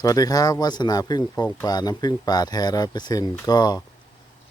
สวัสดีครับวัสนาพึ่งโพรงป่าน้ำพึ่งป่าแท้ร้อยเปอร์เซ็นต์ก็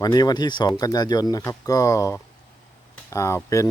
วันนี้วันที่2กันยายนนะครับก็อ่าเป็น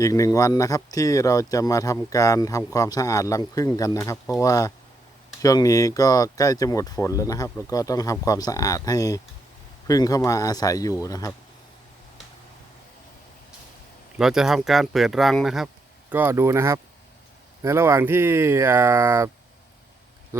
อีกหนึ่งวันนะครับที่เราจะมาทำการทำความสะอาดรังพึ่งกันนะครับ เพราะว่าช่วงนี้ก็ใกล้จะหมดฝนแล้วนะครับ แล้วก็ต้องทำความสะอาดให้พึ่งเข้ามาอาศัยอยู่นะครับ เราจะทำการเปิดรังนะครับ ก็ดูนะครับ ในระหว่างที่อ่า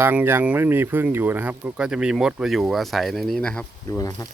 รังยังไม่มีพึ่งอยู่นะครับ ก็จะมีมดมาอยู่อาศัยในนี้นะครับ ดูนะครับ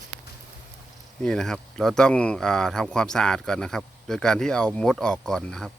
นี่นะครับ เราต้องอาทำความสะอาดก่อนนะครับ โดยการที่เอามดออกก่อนนะครับ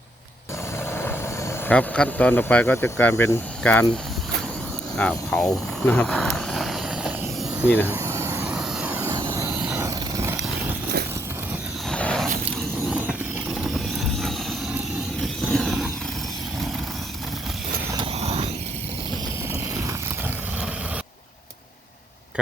ครับขั้นตอนต่อไปก็จะการเป็นการเผานะครับ นี่นะครับ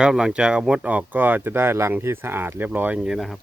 ครับหลังจากเอามดออกก็จะได้รังที่สะอาดเรียบร้อยอย่างนี้นะครับ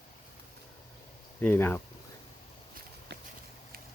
นี่นะครับ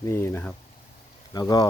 นี่นะครับ แล้วก็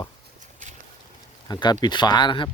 ทำการปิดฝานะครับ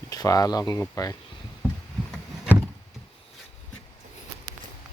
ปิดฝาลองลงไป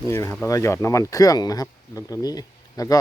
นี่นะครับ แล้วก็หยอดน้ำมันเครื่องนะครับ ลงตรงนี้แล้วก็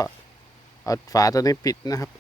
เอาฝาตัวนี้ปิดนะครับ